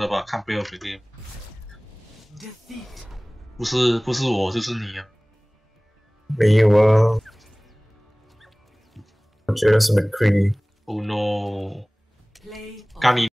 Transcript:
的吧，看不要决定。不是不是我就是你啊！没有啊，我觉得是 McCree。Oh no！干你！